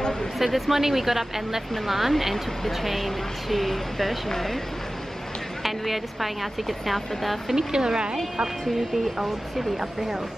So this morning we got up and left Milan and took the train to Bergamo. And we are just buying our tickets now for the funicular ride up to the old city, up the hills.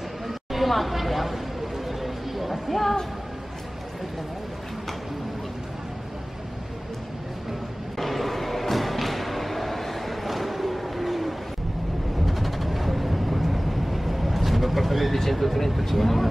Per portare di 130 ci vuole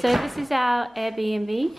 So this is our Airbnb,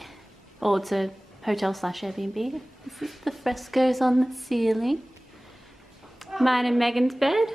or it's a hotel slash Airbnb. This is the frescoes on the ceiling. Mine and Megan's bed.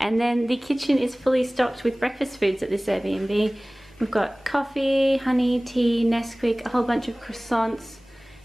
And then the kitchen is fully stocked with breakfast foods at this Airbnb. We've got coffee, honey, tea, Nesquik, a whole bunch of croissants,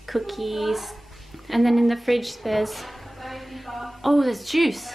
cookies, and then in the fridge there's, oh there's juice.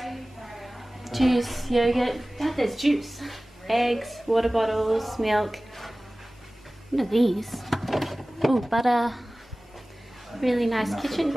Juice, yogurt, Dad there's juice. Eggs, water bottles, milk. What are these? Oh, butter. Really nice kitchen.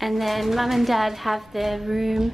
And then mum and dad have their room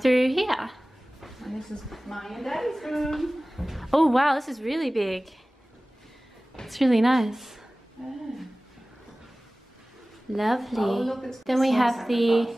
through here. And this is my and daddy's room. Oh wow, this is really big. It's really nice. Lovely. Oh, look, then we have the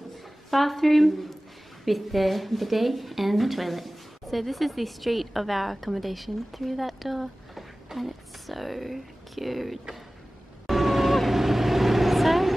bathroom with the bidet and the toilet. So this is the street of our accommodation through that door and it's so cute. So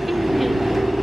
cute.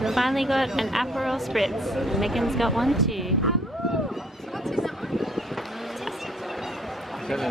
We finally got an Aperol Spritz. Megan's got one too.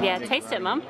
Yeah, taste it, Mum.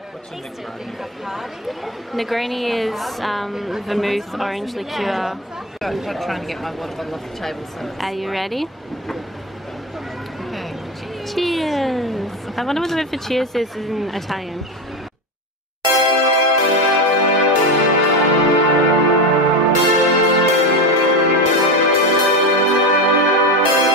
Negroni is um, vermouth, orange liqueur. I'm trying to get my water bottle off the table. So. Are you ready? Okay. Cheers! I wonder what the word for cheers is in Italian.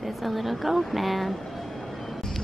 There's a little gold man.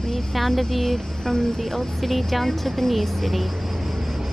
We found a view from the old city down to the new city.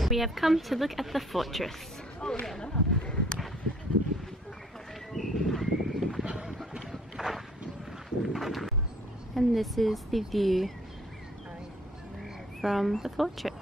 We have come to look at the fortress. And this is the view from the fortress.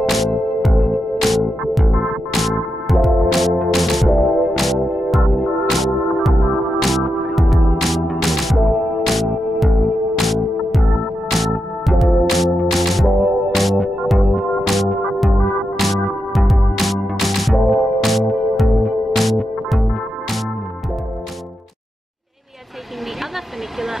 The other funicular up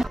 to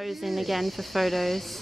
Posing again for photos.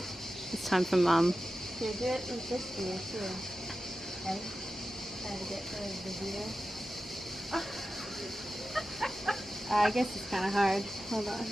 It's time for mum. Here, do it with this view too. Okay? Try to get the, the view. Uh, I guess it's kind of hard. Hold on.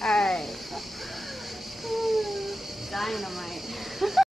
Alright. Dynamite.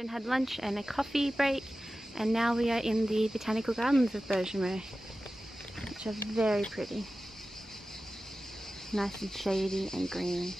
and had lunch and a coffee break and now we are in the botanical gardens of Bergamo which are very pretty. Nice and shady and green.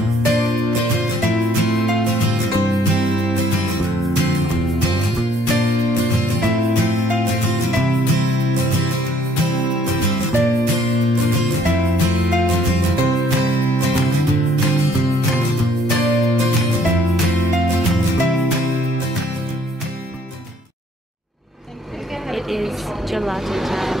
Is gelato time.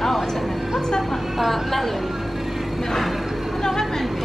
Oh, what's that one? What's that one? Uh, melon. No, I meant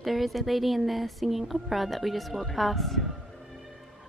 There is a lady in there singing opera that we just walked past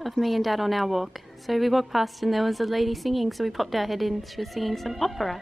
of me and dad on our walk. So we walked past and there was a lady singing, so we popped our head in. She was singing some opera.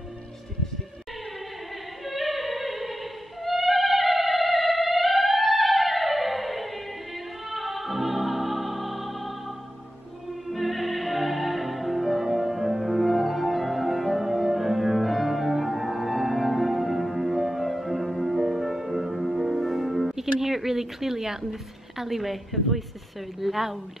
You can hear it really clearly out in this alleyway. Her voice is so loud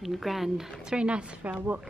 and grand. It's very nice for our walk.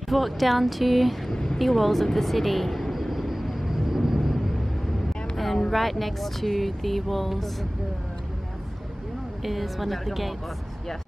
We've walked down to the walls of the city. And right next to the walls is one of the gates.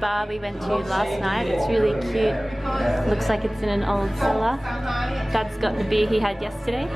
Bar we went to last night. It's really cute. Looks like it's in an old cellar. Dad's got the beer he had yesterday,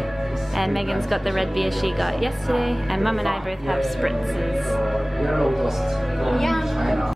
and Megan's got the red beer she got yesterday, and Mum and I both have spritzes.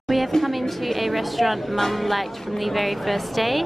We have come into a restaurant Mum liked from the very first day,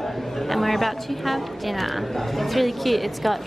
and we're about to have dinner. It's really cute. It's got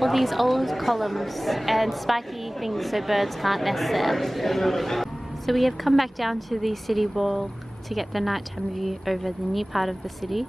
all these old columns and spiky things so birds can't nest there. So we have come back down to the city wall to get the nighttime view over the new part of the city.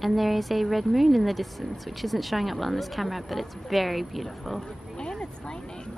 And there is a red moon in the distance, which isn't showing up well on this camera, but it's very beautiful. And it's lightning.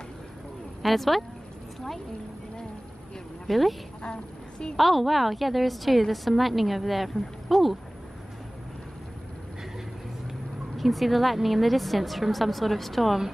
And it's what? It's lightning over there. Really? Uh, see? Oh wow, yeah there is too. There's some lightning over there from Ooh. You can see the lightning in the distance from some sort of storm.